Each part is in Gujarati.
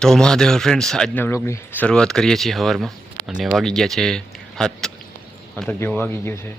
તો મહાદેવ ફ્રેન્ડ્સ આજના બ્લોગની શરૂઆત કરીએ છીએ હવારમાં. અને વાગી ગયા છે હાથ હાથ જેવું વાગી ગયું છે?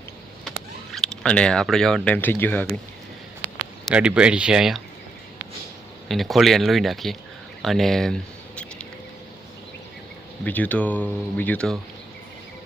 અને આપણે જવાનો ટાઈમ થઈ ગયો છે આગળ. ગાડી પડી છે અહીંયા. એને ખોલી અને લોહી નાખીએ. અને બીજું તો બીજું તો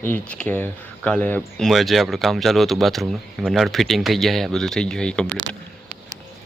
એ જ કે કાલે ઉંમર જે આપણું કામ ચાલુ હતું બાથરૂમનું એમાં નળ ફિટિંગ થઈ ગયા છે, બધું થઈ ગયું એ કમ્પ્લીટ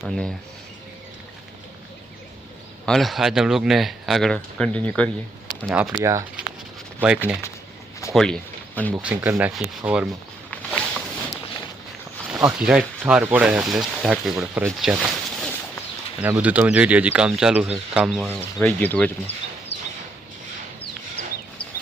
અને હાલો, આજના બ્લોગને આગળ કન્ટિન્યુ કરીએ અને આપણી આ બાઇકને ખોલીએ. અનબોક્સિંગ કરી નાખીએ સવારમાં આખી રાઈટ ઠાર પડે એટલે ઢાંકવી પડે ફરજિયાત. અને આ બધું તમે જોઈ લો હજી કામ ચાલુ છે. કામ રહી ગયું હતું વચમાં.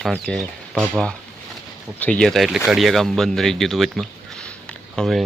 કારણ કે બાબા થઈ ગયા હતા એટલે કડિયા કામ બંધ રહી ગયું હતું વચમાં. હવે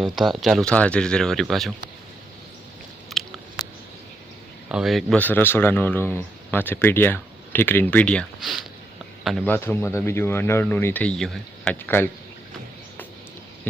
ચાલુ થાય ધીરે ધીરે વળી પાછું. હવે એક બસ રસોડાનું ઓલું માથે પીઢિયા, ઠીકરીને પીડિયા અને બાથરૂમમાં તો બીજું નળનું નહીં થઈ ગયું હે. આજકાલ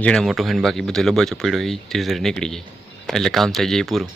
જીણા મોટો હોય ને બાકી બધો લબાચો પડ્યો એ ધીરે ધીરે નીકળી જાય. એટલે કામ થઈ જાય પૂરું.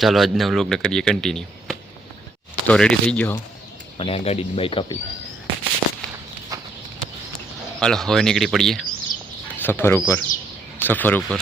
ચાલો આજના વ્લોગને કરીએ કન્ટિન્યુ તો રેડી થઈ ગયો અને આ ગાડીની બાઇક આપી. હાલો, હવે નીકળી પડીએ. સફર ઉપર. સફર ઉપર.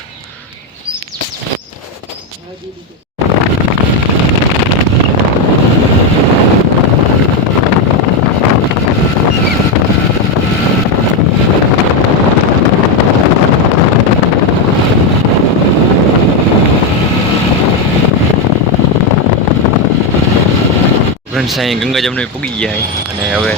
ફ્રેન્ડ્સ અહીં ગંગા જમણે પૂગી ગયા અને હવે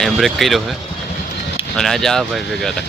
એમ બ્રેક કર્યો છે. અને આજે આ ભાઈ ભેગા હતા.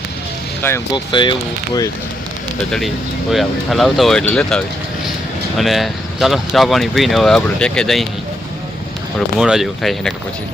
કાંઈ કોક તો એવું હોય તો ચડી હોય આપણે. ખ્યાલ આવતા હોય એટલે લેતા હોય. અને ચાલો ચા પાણી પીને હવે આપણે ટેકે અહીં. થોડુંક મોડા જેવું થાય એને પછી.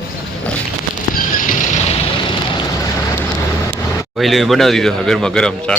પહેલી બનાવી દીધો છે ગરમા ચા.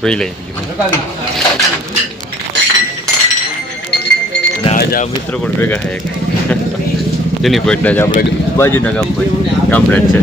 પી આજે આ મિત્ર પણ ભેગા છે જૂની પોઈન્ટના જ આપણે બાજુના ગામ પોઈન્ટ ગામડા જ છે.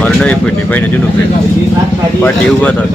મારું નવી પોઈન્ટની ભાઈને જૂનું પેટ પાર્ટી ઊભા હતા.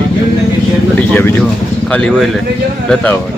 પડી ગયા બીજું. ખાલી હોય એટલે લેતા હોય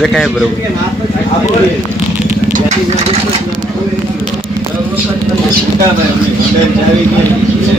દેખાય બરોબર.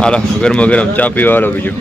હાલો, ગરમા ગરમ ચા પીવા બીજું.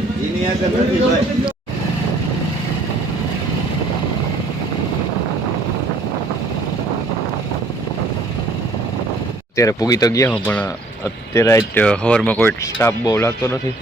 અત્યારે પૂગી તો ગયા પણ અત્યારે જ હવરમાં કોઈ સ્ટાફ બહુ લાગતો નથી.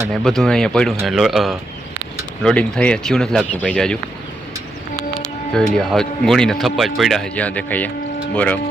અને બધું અહીંયા પડ્યું છે લોડિંગ થઈ થયું નથી લાગતું કંઈ જાજુ. જોઈ લે હા, ગુણીને થપ્પા જ પડ્યા છે, જ્યાં દેખાય બરાબર.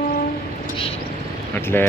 એટલે,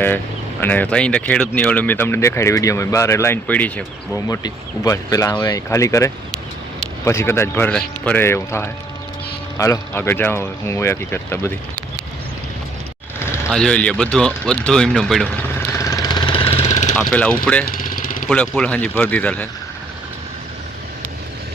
અને ત્યાં તો ખેડૂતની ઓલું મેં તમને દેખાડી વિડીયોમાં બહાર લાઈન પડી છે, બહુ મોટી. ઊભા છે પહેલાં હવે અહીં ખાલી કરે, પછી કદાચ ભરે ભરે એવું થાય. હાલો, આગળ જાઓ, હું હકીકત બધી. આ જોઈ લઈએ બધું બધું એમને પડ્યું. આ પેલા ઉપડે, ફૂલે ફૂલ હાંજી ભરી દીધા છે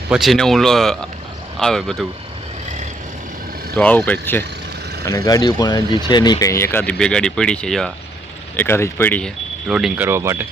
પછી નવું આવે બધું. તો આવું કંઈક છે. અને ગાડીઓ પણ હજી છે નહીં કંઈ. એકાદી બે ગાડી પડી છે, યા. એકાદી જ પડી છે લોડિંગ કરવા માટે.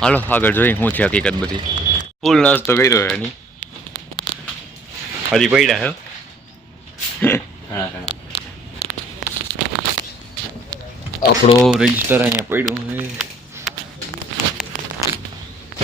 હાલો, આગળ જોઈ શું છે હકીકત બધી. ફૂલ નાસ્તો કર્યો એની. હજી પડ્યા હા હા. આપણો રજિસ્ટર અહીંયા પડ્યું છે.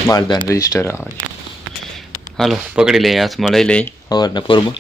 માલદાન રજિસ્ટર આવે છે. હાલો પકડી લઈએ હાથમાં લઈ લઈ સવારના પૂર્વમાં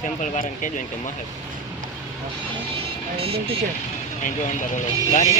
સેમ્પલ વાળાને કહેજો કે જો અંદર છે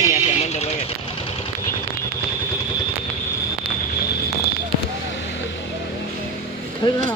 ને.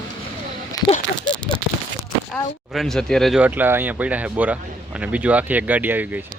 ફ્રેન્ડ્સ અત્યારે જો આટલા અહીંયા પડ્યા છે બોરા, અને બીજું આખી એક ગાડી આવી ગઈ છે.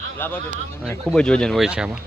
અને ખૂબ જ વજન હોય છે આમાં.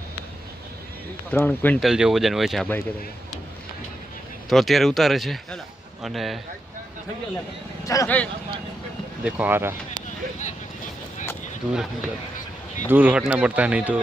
ત્રણ ક્વિન્ટલ જેવું વજન હોય છે આ બાઈક તો અત્યારે ઉતારે છે. અને દેખો હારા દૂર દૂર હટના પડતા નહીં તો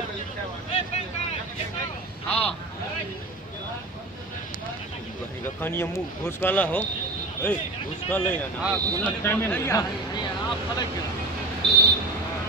મું ઘૂસકાલા હો.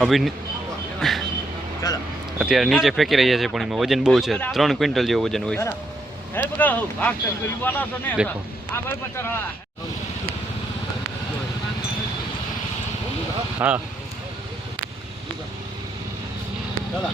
અભી અત્યારે નીચે ફેંકી રહ્યા છે પણ એમાં વજન બહુ છે ત્રણ ક્વિન્ટલ જેવું વજન હોય દેખો હા ચાલો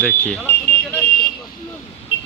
देखिए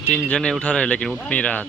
तीन जने उठा रहे लेकिन उठ नहीं रहा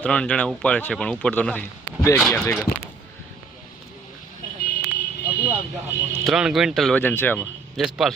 ત્રણ જણા ઉપાડે છે પણ ઉપડતો નથી બે ગયા ભેગા ત્રણ ક્વિન્ટલ વજન છે આમાં યશપાલ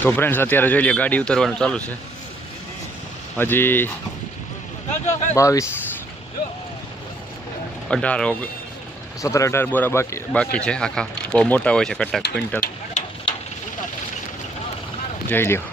તો ફ્રેન્ડ્સ અત્યારે જોઈ લ્યો ગાડી ઉતરવાનું ચાલુ છે હજી બાવીસ અઢાર ઓગ- સત્તર અઢાર બોરા બાકી બાકી છે આખા. બહુ મોટા હોય છે કટ્ટા ક્વિન્ટલ. જોઈ લ્યો.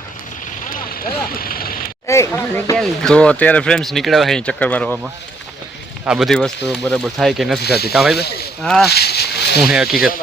તો અત્યારે ફ્રેન્ડ્સ નીકળ્યા છે ચક્કર મારવામાં. આ બધી વસ્તુ બરાબર થાય કે નથી થતી. કા ભાઈ હા. હું હે હકીકત?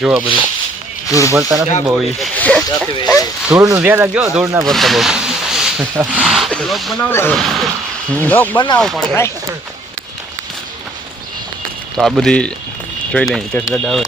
જોવા બધું. ધૂળ ભરતા નથી બહુ એ ધૂળનું ધ્યાન રાખજો ધૂળ ના ભરતા બહુ. લોક બનાવો પણ ભાઈ. તો આ બધી જોઈ લઈએ કે દાદા આવે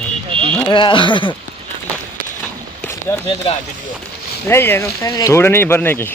લઈ લે નુકસાન લઈ ધૂળ નહીં ભરને की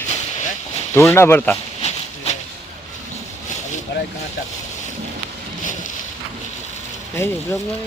ધૂળ ના ભરતા લઈ લે બ્લોક માં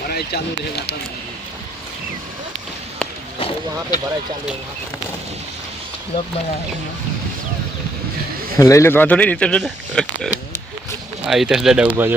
भराई चालू रहेगा तब तो वहाँ पे भराई चालू है वहाँ पे બ્લોક બનાવો લઈ લો તો વાંધો નહીં હિતેશ દાદા હા હિતેશ દાદા ઉભા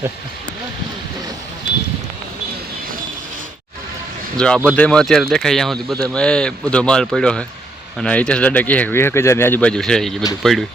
જો આ બધામાં અત્યારે દેખાય ત્યાં સુધી બધામાં એ બધો માલ પડ્યો છે. અને હિતેશ દાદા કહે કે વીસ હજારની આજુબાજુ છે એ બધું પડ્યું.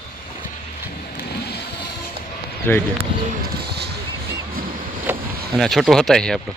જોઈ લો અને છોટું હતા એ આપણો.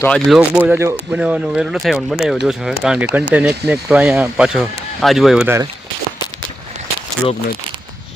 તો આજ લોક બહુ જાજો બનાવવાનું વેલું નથી આવ્યું, બનાવ્યો જો છો કારણ કે કન્ટેન્ટ એક ને એક તો અહીંયા પાછો આજ હોય વધારે. બ્લોગનો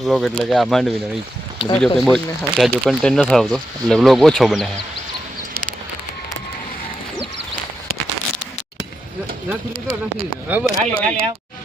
બ્લોગ એટલે કે આ માંડવીનો ઈ. બીજો કંઈ બહુ જાજો કન્ટેન્ટ નથી આવતો એટલે બ્લોગ ઓછો બને છે.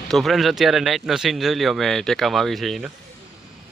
તો ફ્રેન્ડ્સ અત્યારે નાઇટનો સીન જોઈ લ્યો અમે ટેકામાં આવી છે એનો.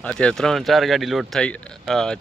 અત્યારે ત્રણ ચાર ગાડી લોડ થઈ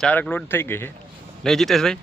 ચારક લોડ થઈ ગઈ છે. નહીં જીતેશભાઈ?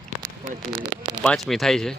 પાંચમી થાય છે.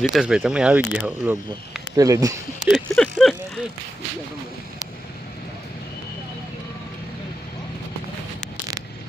જીતેશભાઈ તમે આવી ગયા હો વ્લોગમાં પહેલેથી.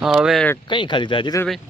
હવે કઈ ખાધી તા જીતેશભાઈ?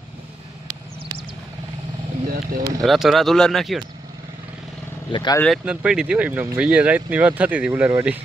રાતો રાત ઉલાર નાખ્યો ને. એટલે કાલ રાતના જ પડી હતી એમને ભાઈએ રાતની વાત થતી હતી ઉલારવાડી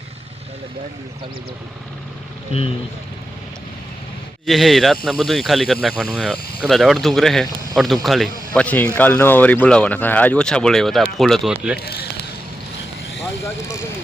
જે હે રાતના બધું ખાલી કરી નાખવાનું હે. કદાચ અડધું રહે અડધું ખાલી. પછી કાલ નવા વરી બોલાવવાના થાય. આજ ઓછા બોલાવ્યા હતા, ફૂલ હતું એટલે.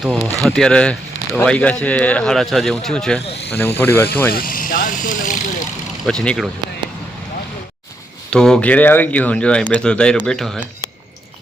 તો અત્યારે વાગ્યા છે સાડા છ જેવું થયું છે અને હું થોડી વાર છું હજી પછી નીકળું છું. તો ઘેરે આવી ગયો હું જો અહીં બેસતો દાયરો બેઠો હે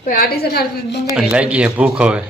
કોઈ આર્ટિસ્ટ આર્ટિસ્ટ અને મંગાવી લાગી હે ભૂખ હવે.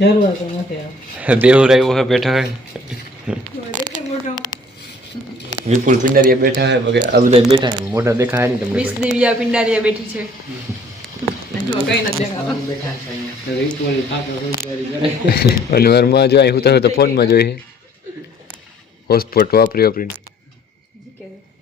જરૂર તો નથી દેવું આવ્યો હે બેઠો હે દેખાય મોટો વિપુલ પિંડારિયા બેઠા હે વગેરે આ બધા બેઠા હે મોટા દેખાય નહીં તમને વિસ કોઈ. દેવિયા પિંડારિયા બેઠી છે. જો કઈ નથી દેખાતો. અને વારમાં જો અહીં હુતા હોય તો ફોનમાં જોઈ હોસ્પોટ વાપરી વાપરીને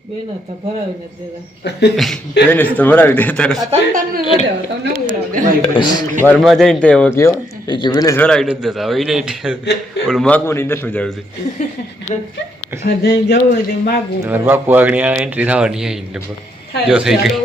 બેન ભરાવી દેતા તો ભરાવી દેતા તમ હું વારમાં જઈને તે હવે કયો? એ કે ભરાવી નથી દેતા હવે એને ઓલું માગવું નહીં નથી મજા આવતી માગવું બાપુ આગળ એન્ટ્રી થવાની હે જો થઈ ગઈ.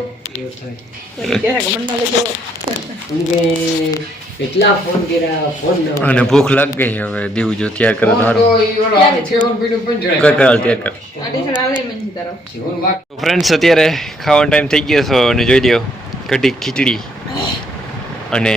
અને ભૂખ લાગ ગઈ હવે દીવું જો તૈયાર કરે તો ફ્રેન્ડ્સ અત્યારે ખાવાનો ટાઈમ થઈ ગયો છો અને જોઈ લ્યો કઢી ખીચડી અને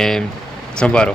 સંભારો.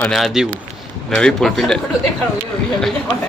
અને આ દીવું નવી વિપુલ પિંડા ખોટું દેખાડો એવો બીજા બીજા કોને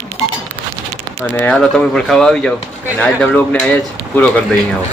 અને હાલો તમે પણ ખાવા આવી જાઓ. અને આજના બ્લોગને અહીંયા જ પૂરો કરી દઈએ આવો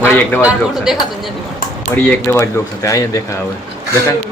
મળીએ એક નવા બ્લોગ સાથે. દેખાતું જ નથી મને. મળી એક નવા બ્લોગ સાથે. અહીંયા દેખા આવે દેખાય?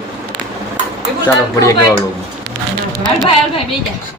ચાલો મળીએ એક નવા બ્લોગમાં